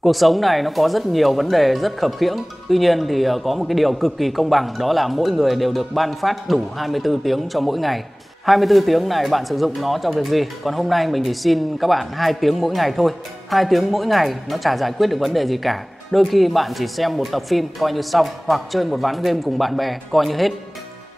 Cuộc sống này nó có rất nhiều vấn đề rất khập khiễng. Tuy nhiên thì ờ, có một cái điều cực kỳ công bằng, đó là mỗi người đều được ban phát đủ 24 tiếng cho mỗi ngày. 24 tiếng này bạn sử dụng nó cho việc gì? Còn hôm nay mình chỉ xin các bạn 2 tiếng mỗi ngày thôi. 2 tiếng mỗi ngày nó chả giải quyết được vấn đề gì cả. Đôi khi bạn chỉ xem một tập phim coi như xong hoặc chơi một ván game cùng bạn bè coi như hết.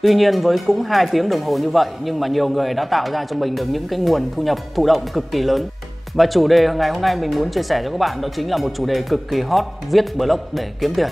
Tuy nhiên với cũng 2 tiếng đồng hồ như vậy nhưng mà nhiều người đã tạo ra cho mình được những cái nguồn thu nhập thụ động cực kỳ lớn. Và chủ đề ngày hôm nay mình muốn chia sẻ cho các bạn đó chính là một chủ đề cực kỳ hot, viết blog để kiếm tiền.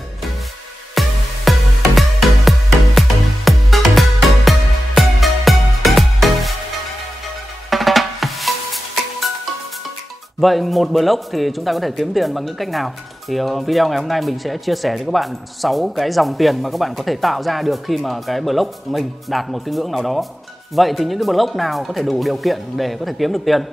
Vậy một blog thì chúng ta có thể kiếm tiền bằng những cách nào? Thì ờ, video ngày hôm nay mình sẽ chia sẻ cho các bạn 6 cái dòng tiền mà các bạn có thể tạo ra được khi mà cái blog mình đạt một cái ngưỡng nào đó. Vậy thì những cái blog nào có thể đủ điều kiện để có thể kiếm được tiền?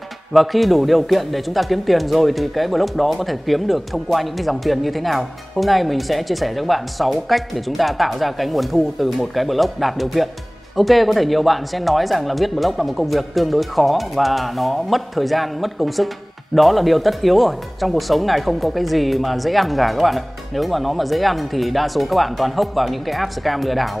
Và khi đủ điều kiện để chúng ta kiếm tiền rồi thì cái blog đó có thể kiếm được thông qua những cái dòng tiền như thế nào? Hôm nay mình sẽ chia sẻ cho các bạn 6 cách để chúng ta tạo ra cái nguồn thu từ một cái blog đạt điều kiện. Ok, có thể nhiều bạn sẽ nói rằng là viết blog là một công việc tương đối khó và nó mất thời gian, mất công sức. Đó là điều tất yếu rồi. Trong cuộc sống này không có cái gì mà dễ ăn cả các bạn ạ. Nếu mà nó mà dễ ăn thì đa số các bạn toàn hốc vào những cái app scam lừa đảo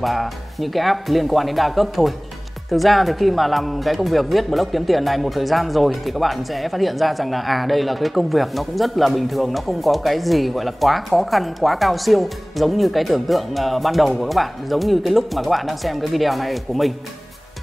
và những cái app liên quan đến đa cấp thôi. Thực ra thì khi mà làm cái công việc viết blog kiếm tiền này một thời gian rồi thì các bạn sẽ phát hiện ra rằng là à đây là cái công việc nó cũng rất là bình thường, nó không có cái gì gọi là quá khó khăn, quá cao siêu giống như cái tưởng tượng uh, ban đầu của các bạn, giống như cái lúc mà các bạn đang xem cái video này của mình.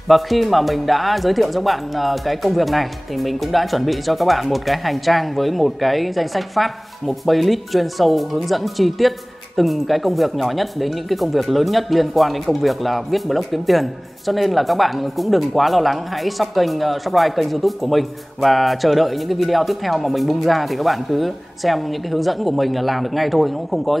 Và khi mà mình đã giới thiệu cho các bạn uh, cái công việc này thì mình cũng đã chuẩn bị cho các bạn một cái hành trang với một cái danh sách phát, một playlist chuyên sâu hướng dẫn chi tiết từng cái công việc nhỏ nhất đến những cái công việc lớn nhất liên quan đến công việc là viết blog kiếm tiền. Cho nên là các bạn cũng đừng quá lo lắng hãy sub kênh ờ, uh, subscribe kênh youtube của mình và chờ đợi những cái video tiếp theo mà mình bung ra thì các bạn cứ xem những cái hướng dẫn của mình là làm được ngay thôi nó cũng không có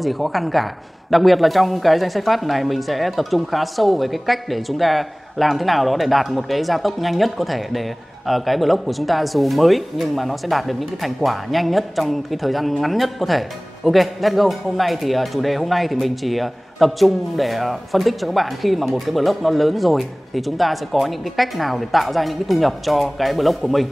gì khó khăn cả. Đặc biệt là trong cái danh sách phát này mình sẽ tập trung khá sâu về cái cách để chúng ta làm thế nào đó để đạt một cái gia tốc nhanh nhất có thể để uh, cái blog của chúng ta dù mới nhưng mà nó sẽ đạt được những cái thành quả nhanh nhất trong cái thời gian ngắn nhất có thể ok, let's go. Hôm nay thì à, chủ đề hôm nay thì mình chỉ à, tập trung để à, phân tích cho các bạn khi mà một cái blog nó lớn rồi thì chúng ta sẽ có những cái cách nào để tạo ra những cái thu nhập cho cái blog của mình.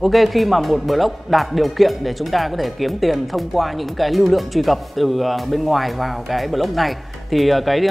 Ok, khi mà một blog đạt điều kiện để chúng ta có thể kiếm tiền thông qua những cái lưu lượng truy cập từ bên ngoài vào cái blog này thì cái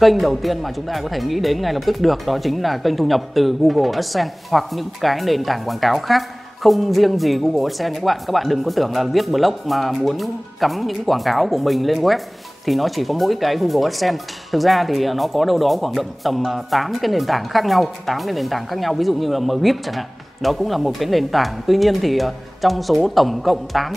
kênh đầu tiên mà chúng ta có thể nghĩ đến ngay lập tức được đó chính là kênh thu nhập từ Google AdSense hoặc những cái nền tảng quảng cáo khác không riêng gì Google AdSense nhé các bạn. Các bạn đừng có tưởng là viết blog mà muốn cắm những quảng cáo của mình lên web thì nó chỉ có mỗi cái Google AdSense. Thực ra thì nó có đâu đó khoảng tầm à, 8 cái nền tảng khác nhau 8 cái nền tảng khác nhau. Ví dụ như là Mgip chẳng hạn. Đó cũng là một cái nền tảng. Tuy nhiên thì à, trong số tổng cộng 8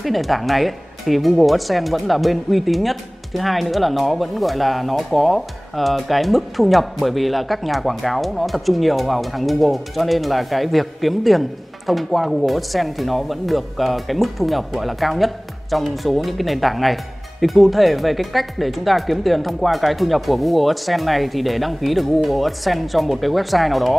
cái nền tảng này ấy, thì Google AdSense vẫn là bên uy tín nhất. Thứ hai nữa là nó vẫn gọi là nó có uh, cái mức thu nhập bởi vì là các nhà quảng cáo nó tập trung nhiều vào thằng Google. Cho nên là cái việc kiếm tiền thông qua Google AdSense thì nó vẫn được uh, cái mức thu nhập gọi là cao nhất trong số những cái nền tảng này. Thì cụ thể về cái cách để chúng ta kiếm tiền thông qua cái thu nhập của Google AdSense này thì để đăng ký được Google AdSense cho một cái website nào đó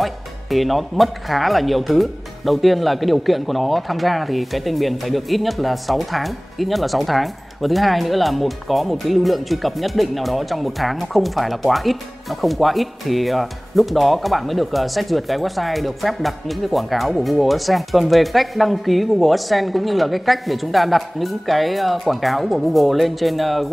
ấy, thì nó mất khá là nhiều thứ. Đầu tiên là cái điều kiện của nó tham gia thì cái tên miền phải được ít nhất là 6 tháng ít nhất là 6 tháng. Và thứ hai nữa là một có một cái lưu lượng truy cập nhất định nào đó trong một tháng nó không phải là quá ít nó không quá ít thì uh, lúc đó các bạn mới được uh, xét duyệt cái website được phép đặt những cái quảng cáo của Google AdSense. Còn về cách đăng ký Google AdSense cũng như là cái cách để chúng ta đặt những cái uh, quảng cáo của Google lên trên uh,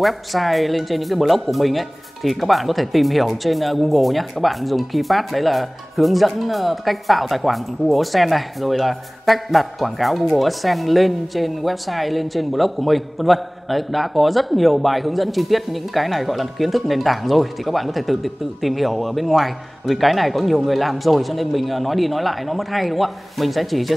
website lên trên những cái blog của mình ấy thì các bạn có thể tìm hiểu trên uh, Google nhé các bạn dùng keypad đấy là hướng dẫn ờ, cách tạo tài khoản Google AdSense này rồi là cách đặt quảng cáo Google AdSense lên trên website lên trên blog của mình vân vân. Đấy đã có rất nhiều bài hướng dẫn chi tiết những cái này gọi là kiến thức nền tảng rồi thì các bạn có thể tự tự, tự tìm hiểu ở bên ngoài. Vì cái này có nhiều người làm rồi cho nên mình ờ, nói đi nói lại nó mất hay đúng không ạ? Mình sẽ chỉ chia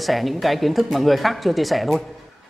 sẻ những cái kiến thức mà người khác chưa chia sẻ thôi.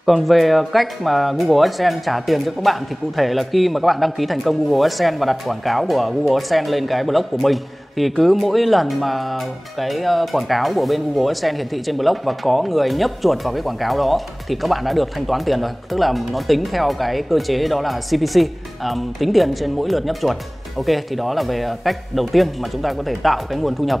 Còn về ờ, cách mà Google AdSense trả tiền cho các bạn thì cụ thể là khi mà các bạn đăng ký thành công Google AdSense và đặt quảng cáo của Google AdSense lên cái blog của mình thì cứ mỗi lần mà cái ờ, quảng cáo của bên Google AdSense hiển thị trên blog và có người nhấp chuột vào cái quảng cáo đó thì các bạn đã được thanh toán tiền rồi. Tức là nó tính theo cái cơ chế đó là CPC um, tính tiền trên mỗi lượt nhấp chuột. Ok thì đó là về cách đầu tiên mà chúng ta có thể tạo cái nguồn thu nhập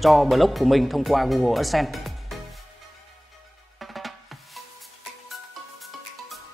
cho blog của mình thông qua Google AdSense.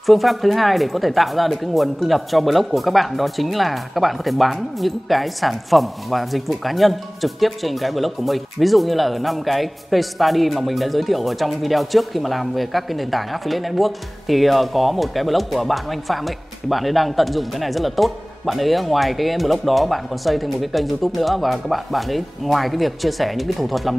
Phương pháp thứ hai để có thể tạo ra được cái nguồn thu nhập cho blog của các bạn đó chính là các bạn có thể bán những cái sản phẩm và dịch vụ cá nhân trực tiếp trên cái blog của mình. Ví dụ như là ở năm cái case study mà mình đã giới thiệu ở trong video trước khi mà làm về các cái nền tảng affiliate network thì ờ, có một cái blog của bạn anh Phạm ấy thì bạn ấy đang tận dụng cái này rất là tốt bạn ấy ờ, ngoài cái blog đó bạn còn xây thêm một cái kênh youtube nữa và các bạn bạn ấy ngoài cái việc chia sẻ những cái thủ thuật làm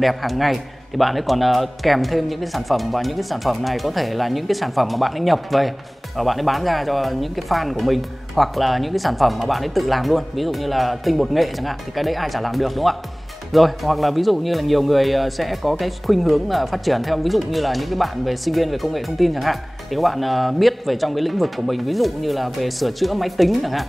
đẹp hàng ngày thì bạn ấy còn uh, kèm thêm những cái sản phẩm và những cái sản phẩm này có thể là những cái sản phẩm mà bạn ấy nhập về và bạn ấy bán ra cho những cái fan của mình, hoặc là những cái sản phẩm mà bạn ấy tự làm luôn. Ví dụ như là tinh bột nghệ chẳng hạn, thì cái đấy ai chả làm được, đúng không ạ? Rồi, hoặc là ví dụ như là nhiều người ờ, sẽ có cái khuynh hướng là phát triển theo ví dụ như là những cái bạn về sinh viên về công nghệ thông tin chẳng hạn. Thì các bạn ờ, biết về trong cái lĩnh vực của mình, ví dụ như là về sửa chữa máy tính chẳng hạn.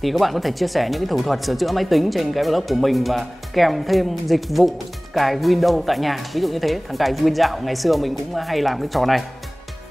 Thì các bạn có thể chia sẻ những cái thủ thuật sửa chữa máy tính trên cái blog của mình và kèm thêm dịch vụ cài Windows tại nhà. Ví dụ như thế, thằng cài Win dạo ngày xưa mình cũng hay làm cái trò này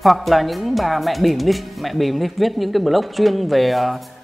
hoặc là những bà mẹ bỉm đi mẹ bỉm đi viết những cái blog chuyên về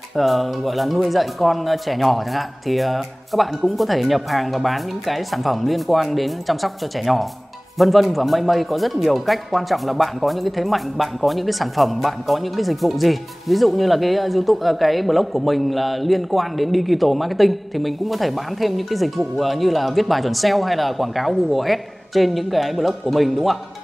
uh, gọi là nuôi dạy con ờ, trẻ nhỏ chẳng hạn thì uh, các bạn cũng có thể nhập hàng và bán những cái sản phẩm liên quan đến chăm sóc cho trẻ nhỏ. Vân vân và mây mây có rất nhiều cách quan trọng là bạn có những cái thế mạnh bạn có những cái sản phẩm bạn có những cái dịch vụ gì. Ví dụ như là cái youtube cái blog của mình là liên quan đến digital marketing thì mình cũng có thể bán thêm những cái dịch vụ như là viết bài chuẩn SEO hay là quảng cáo Google Ads trên những cái blog của mình đúng không ạ?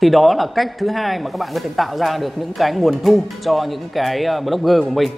Thì đó là cách thứ hai mà các bạn có thể tạo ra được những cái nguồn thu cho những cái ờ, blogger của mình.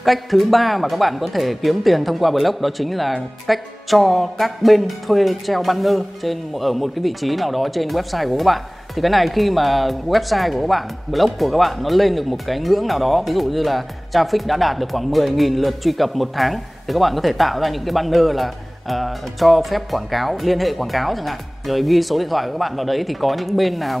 Cách thứ ba mà các bạn có thể kiếm tiền thông qua blog đó chính là cách cho các bên thuê treo banner trên ở một cái vị trí nào đó trên website của các bạn. Thì cái này khi mà website của các bạn, blog của các bạn nó lên được một cái ngưỡng nào đó, ví dụ như là traffic đã đạt được khoảng 10.000 lượt truy cập một tháng, thì các bạn có thể tạo ra những cái banner là uh, cho phép quảng cáo liên hệ quảng cáo chẳng hạn. Rồi ghi số điện thoại của các bạn vào đấy thì có những bên nào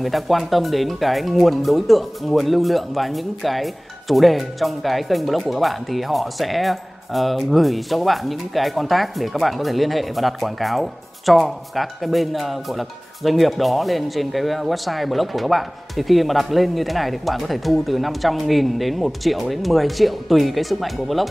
người ta quan tâm đến cái nguồn đối tượng nguồn lưu lượng và những cái chủ đề trong cái kênh blog của các bạn thì họ sẽ uh, gửi cho các bạn những cái contact để các bạn có thể liên hệ và đặt quảng cáo cho các cái bên uh, gọi là doanh nghiệp đó lên trên cái website blog của các bạn. Thì khi mà đặt lên như thế này thì các bạn có thể thu từ 500.000 đến 1 triệu đến 10 triệu tùy cái sức mạnh của blog.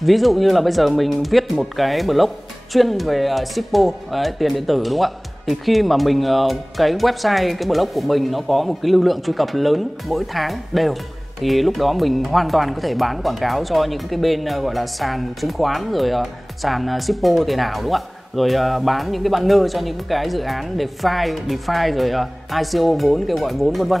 Ví dụ như là bây giờ mình viết một cái blog chuyên về à, uh, shippo đấy, tiền điện tử đúng không ạ? Thì khi mà mình uh, cái website cái blog của mình nó có một cái lưu lượng truy cập lớn mỗi tháng đều thì lúc đó mình hoàn toàn có thể bán quảng cáo cho những cái bên uh, gọi là sàn chứng khoán rồi uh, sàn uh, shippo tiền ảo đúng không ạ? Rồi uh, bán những cái banner cho những cái dự án DeFi, DeFi rồi uh, ICO vốn kêu gọi vốn vân vân.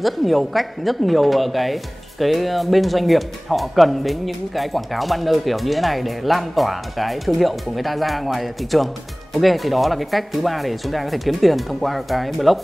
Rất nhiều cách rất nhiều uh, cái cái ờ, bên doanh nghiệp họ cần đến những cái quảng cáo banner kiểu như thế này để lan tỏa cái thương hiệu của người ta ra ngoài thị trường. Ok thì đó là cái cách thứ ba để chúng ta có thể kiếm tiền thông qua cái blog.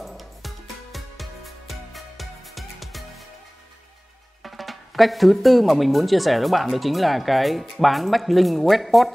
Cách thứ tư mà mình muốn chia sẻ với bạn đó chính là cái bán backlink webpot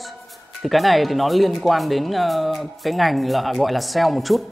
thì cái này thì nó liên quan đến uh, cái ngành là gọi là SEO một chút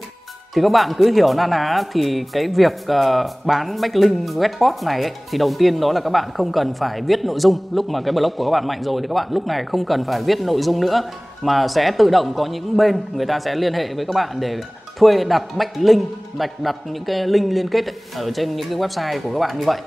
thì các bạn cứ hiểu na ná thì cái việc uh, bán backlink webport này ấy, thì đầu tiên đó là các bạn không cần phải viết nội dung. Lúc mà cái blog của các bạn mạnh rồi thì các bạn lúc này không cần phải viết nội dung nữa mà sẽ tự động có những bên người ta sẽ liên hệ với các bạn để thuê đặt backlink đặt đặt những cái link liên kết ấy, ở trên những cái website của các bạn như vậy.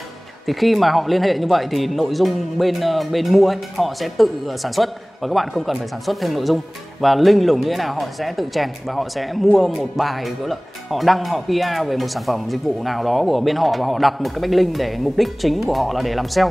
Thì khi mà họ liên hệ như vậy thì nội dung bên ờ, bên mua ấy họ sẽ tự ờ, sản xuất và các bạn không cần phải sản xuất thêm nội dung. Và linh lùng như thế nào họ sẽ tự chèn và họ sẽ mua một bài gọi là họ đăng họ PR về một sản phẩm dịch vụ nào đó của bên họ và họ đặt một cái backlink để mục đích chính của họ là để làm sale.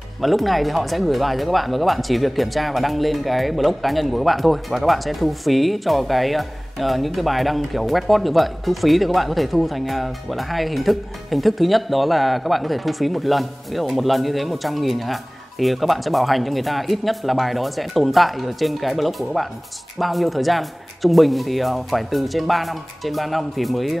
Và lúc này thì họ sẽ gửi bài cho các bạn và các bạn chỉ việc kiểm tra và đăng lên cái blog cá nhân của các bạn thôi. Và các bạn sẽ thu phí cho cái uh, những cái bài đăng kiểu webpot như vậy. Thu phí thì các bạn có thể thu thành uh, gọi là hai hình thức. Hình thức thứ nhất đó là các bạn có thể thu phí một lần ví dụ một lần như thế 100 nghìn chẳng hạn thì các bạn sẽ bảo hành cho người ta ít nhất là bài đó sẽ tồn tại ở trên cái blog của các bạn bao nhiêu thời gian. Trung bình thì ờ, phải từ trên 3 năm, trên 3 năm thì mới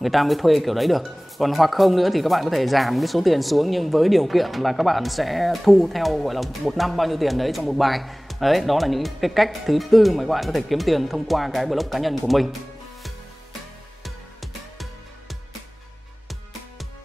người ta mới thuê kiểu đấy được. Còn hoặc không nữa thì các bạn có thể giảm cái số tiền xuống nhưng với điều kiện là các bạn sẽ thu theo, gọi là, một năm bao nhiêu tiền đấy trong một bài. Đấy, đó là những cái cách thứ tư mà các bạn có thể kiếm tiền thông qua cái blog cá nhân của mình.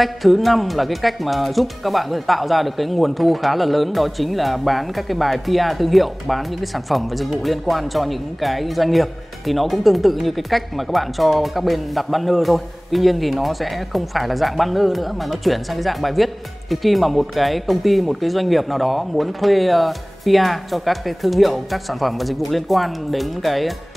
Cách thứ năm là cái cách mà giúp các bạn có thể tạo ra được cái nguồn thu khá là lớn đó chính là bán các cái bài PR thương hiệu, bán những cái sản phẩm và dịch vụ liên quan cho những cái doanh nghiệp thì nó cũng tương tự như cái cách mà các bạn cho các bên đặt banner thôi. Tuy nhiên thì nó sẽ không phải là dạng banner nữa mà nó chuyển sang cái dạng bài viết. Thì khi mà một cái công ty, một cái doanh nghiệp nào đó muốn thuê ờ, PR cho các cái thương hiệu, các sản phẩm và dịch vụ liên quan đến cái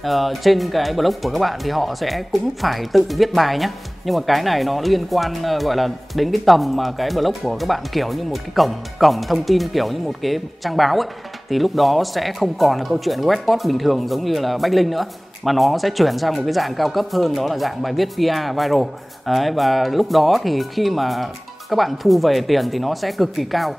uh, trên cái blog của các bạn thì họ sẽ cũng phải tự viết bài nhé nhưng mà cái này nó liên quan uh, gọi là đến cái tầm mà cái blog của các bạn kiểu như một cái cổng cổng thông tin kiểu như một cái trang báo ấy thì lúc đó sẽ không còn là câu chuyện web post bình thường giống như là backlink nữa mà nó sẽ chuyển sang một cái dạng cao cấp hơn đó là dạng bài viết PR viral. Đấy, và lúc đó thì khi mà các bạn thu về tiền thì nó sẽ cực kỳ cao.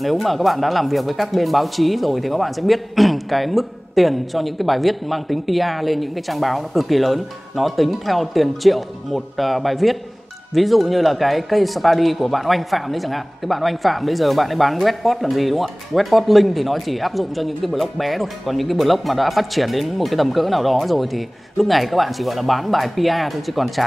Nếu mà các bạn đã làm việc với các bên báo chí rồi thì các bạn sẽ biết cái mức tiền cho những cái bài viết mang tính PR lên những cái trang báo nó cực kỳ lớn. Nó tính theo tiền triệu một uh, bài viết. Ví dụ như là cái case study của bạn oanh phạm đấy chẳng hạn. Cái bạn oanh phạm bây giờ bạn ấy bán webpot làm gì đúng không ạ? Webpot link thì nó chỉ áp dụng cho những cái blog bé thôi. Còn những cái blog mà đã phát triển đến một cái tầm cỡ nào đó rồi thì lúc này các bạn chỉ gọi là bán bài PR thôi chứ còn chả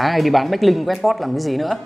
ai đi bán backlink webpot làm cái gì nữa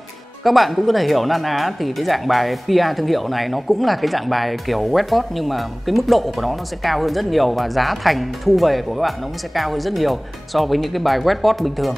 các bạn cũng có thể hiểu nan á thì cái dạng bài PR thương hiệu này nó cũng là cái dạng bài kiểu webpot nhưng mà cái mức độ của nó nó sẽ cao hơn rất nhiều và giá thành thu về của các bạn nó cũng sẽ cao hơn rất nhiều so với những cái bài webpot bình thường.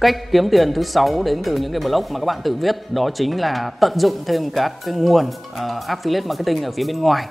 Cách kiếm tiền thứ sáu đến từ những cái blog mà các bạn tự viết đó chính là tận dụng thêm các cái nguồn uh, affiliate marketing ở phía bên ngoài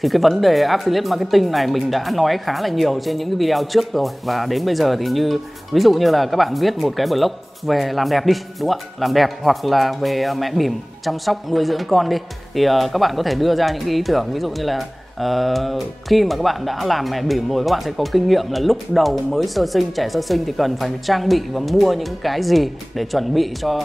thì cái vấn đề affiliate marketing này mình đã nói khá là nhiều trên những cái video trước rồi. Và đến bây giờ thì như ví dụ như là các bạn viết một cái blog về làm đẹp đi đúng không ạ? Làm đẹp hoặc là về à, mẹ bỉm chăm sóc nuôi dưỡng con đi. Thì uh, các bạn có thể đưa ra những cái ý tưởng ví dụ như là Uh, khi mà các bạn đã làm mẹ bỉm rồi các bạn sẽ có kinh nghiệm là lúc đầu mới sơ sinh trẻ sơ sinh thì cần phải trang bị và mua những cái gì để chuẩn bị cho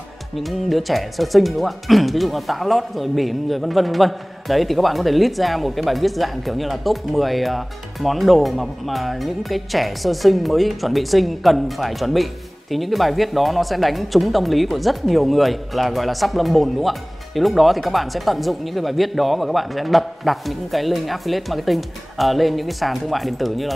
những đứa trẻ sơ sinh đúng không ạ? Ví dụ là tã lót rồi bỉm rồi vân vân vân vân đấy thì các bạn có thể list ra một cái bài viết dạng kiểu như là top 10 uh, ờ, món đồ mà mà những cái trẻ sơ sinh mới chuẩn bị sinh cần phải chuẩn bị. Thì những cái bài viết đó nó sẽ đánh trúng tâm lý của rất nhiều người là gọi là sắp lâm bồn đúng không ạ? Thì lúc đó thì các bạn sẽ tận dụng những cái bài viết đó và các bạn sẽ đặt đặt những cái link affiliate marketing uh, lên những cái sàn thương mại điện tử như là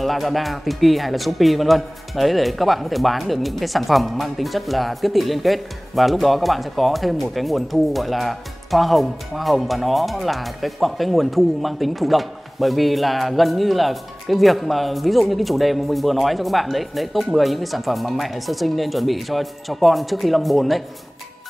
Lazada, Tiki hay là Shopee vân vân. Đấy để các bạn có thể bán được những cái sản phẩm mang tính chất là tiếp thị liên kết. Và lúc đó các bạn sẽ có thêm một cái nguồn thu gọi là hoa hồng hoa hồng và nó là cái cái nguồn thu mang tính thụ động bởi vì là gần như là cái việc mà ví dụ như cái chủ đề mà mình vừa nói cho các bạn đấy đấy top 10 những cái sản phẩm mà mẹ sơ sinh nên chuẩn bị cho cho con trước khi lâm bồn đấy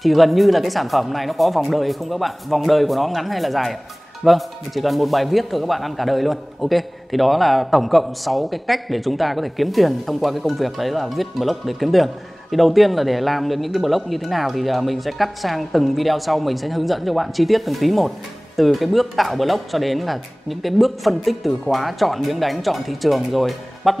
thì gần như là cái sản phẩm này nó có vòng đời không các bạn vòng đời của nó ngắn hay là dài ạ Vâng, chỉ cần một bài viết thôi các bạn ăn cả đời luôn. Ok, thì đó là tổng cộng 6 cái cách để chúng ta có thể kiếm tiền thông qua cái công việc đấy là viết blog để kiếm tiền. Thì đầu tiên là để làm được những cái blog như thế nào thì à, mình sẽ cắt sang từng video sau mình sẽ hướng dẫn cho bạn chi tiết từng tí một. Từ cái bước tạo blog cho đến là những cái bước phân tích từ khóa chọn miếng đánh chọn thị trường rồi bắt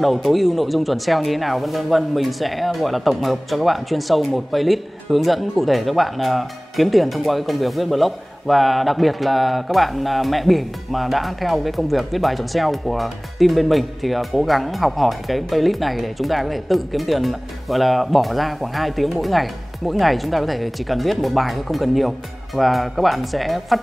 đầu tối ưu nội dung chuẩn SEO như thế nào vân vân vân. Mình sẽ gọi là tổng hợp cho các bạn chuyên sâu một playlist hướng dẫn cụ thể cho các bạn uh, kiếm tiền thông qua cái công việc viết blog và đặc biệt là các bạn à, mẹ bỉm mà đã theo cái công việc viết bài chuẩn SEO của team bên mình thì à, cố gắng học hỏi cái playlist này để chúng ta có thể tự kiếm tiền, gọi là, bỏ ra khoảng 2 tiếng mỗi ngày. Mỗi ngày chúng ta có thể chỉ cần viết một bài thôi, không cần nhiều. Và các bạn sẽ phát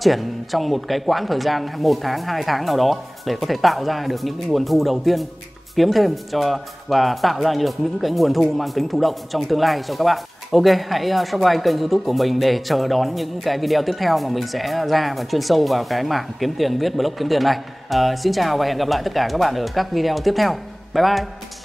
triển trong một cái quãng thời gian một tháng, hai tháng nào đó để có thể tạo ra được những cái nguồn thu đầu tiên kiếm thêm cho, và tạo ra được những cái nguồn thu mang tính thụ động trong tương lai cho các bạn. Ok, hãy ờ, subscribe kênh youtube của mình để chờ đón những cái video tiếp theo mà mình sẽ ra và chuyên sâu vào cái mảng kiếm tiền viết blog kiếm tiền này. À, xin chào và hẹn gặp lại tất cả các bạn ở các video tiếp theo. Bye bye!